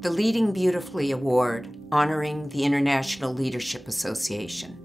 the Leading Beautifully Award honoring the International Leadership Association.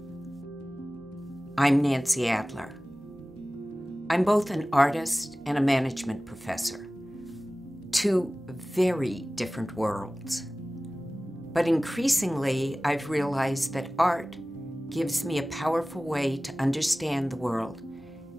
I'm Nancy Adler. I'm both an artist and a management professor. Two very different worlds. But increasingly, I've realized that art gives me a powerful way to understand the world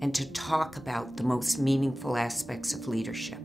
and to talk about the most meaningful aspects of leadership.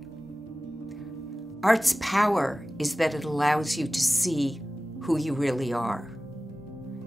Art's power is that it allows you to see who you really are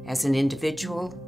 as an individual,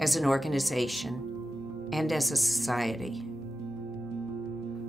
as an organization, and as a society.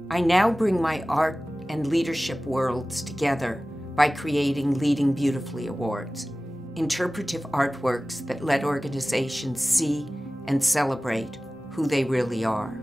I now bring my art and leadership worlds together by creating Leading Beautifully Awards, interpretive artworks that let organizations see and celebrate who they really are.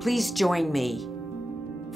Please join me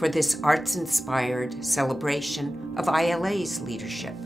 for this arts inspired celebration of ILA's leadership.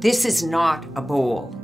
This is not a bowl.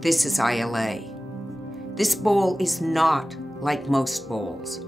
This is ILA. This bowl is not like most bowls.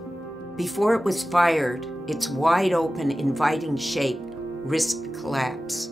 Before it was fired, its wide open, inviting shape risked collapse.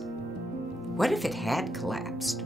What if it had collapsed?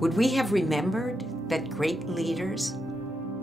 Would we have remembered that great leaders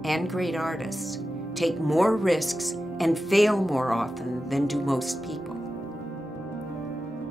and great artists take more risks and fail more often than do most people.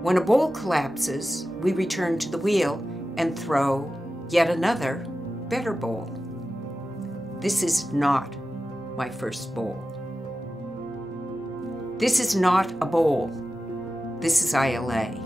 When a bowl collapses, we return to the wheel and throw yet another, better bowl. This is not my first bowl. This is not a bowl. This is ILA.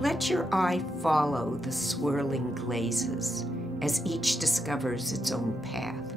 Let your eye follow the swirling glazes as each discovers its own path.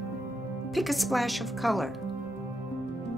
Pick a splash of color.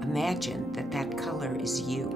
Imagine that that color is you,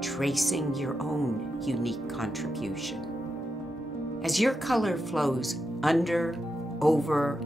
tracing your own unique contribution. As your color flows under, over,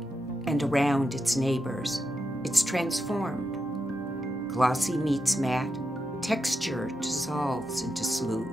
and around its neighbors, it's transformed. Glossy meets matte, texture dissolves into smooth,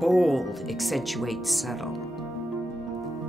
bold accentuates subtle.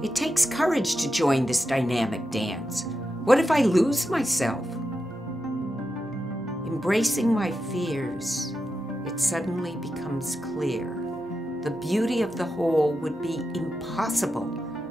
It takes courage to join this dynamic dance what if I lose myself? Embracing my fears, it suddenly becomes clear the beauty of the whole would be impossible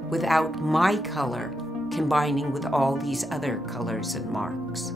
without my color combining with all these other colors and marks.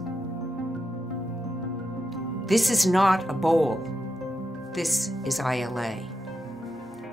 This is not a bowl. This is ILA.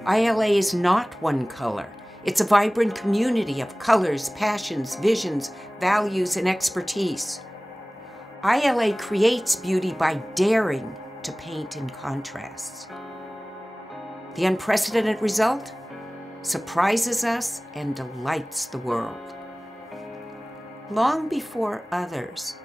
ILA is not one color. It's a vibrant community of colors, passions, visions, values, and expertise. ILA creates beauty by daring to paint in contrasts. The unprecedented result surprises us and delights the world. Long before others,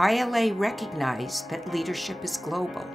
ILA recognized that leadership is global,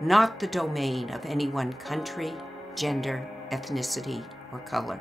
not the domain of any one country, gender, ethnicity, or color.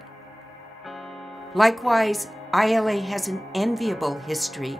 Likewise, ILA has an enviable history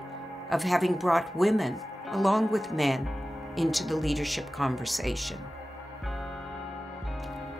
of having brought women, along with men, into the leadership conversation.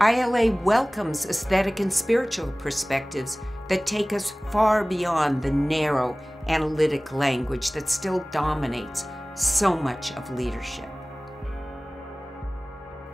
ILA welcomes aesthetic and spiritual perspectives that take us far beyond the narrow analytic language that still dominates so much of leadership.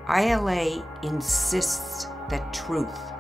ILA insists that truth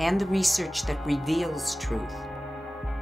and the research that reveals truth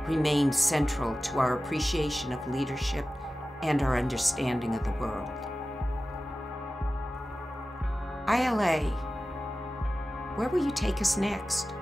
remain central to our appreciation of leadership and our understanding of the world. ILA, where will you take us next?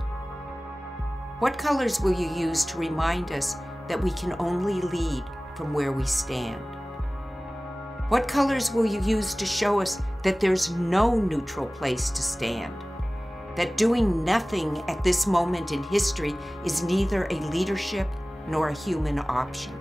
What colors will you use to remind us that we can only lead from where we stand? What colors will you use to show us that there's no neutral place to stand? That doing nothing at this moment in history is neither a leadership nor a human option.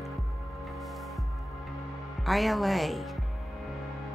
ILA,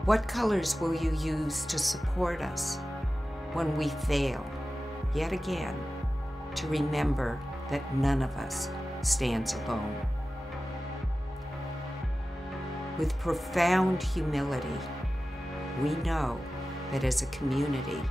what colors will you use to support us when we fail, yet again, to remember that none of us stands alone? With profound humility, we know that as a community,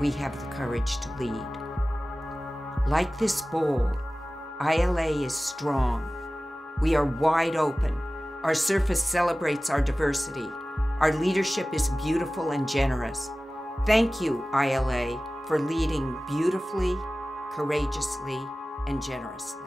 we have the courage to lead. Like this bowl, ILA is strong. We are wide open. Our surface celebrates our diversity. Our leadership is beautiful and generous. Thank you, ILA, for leading beautifully, courageously, and generously.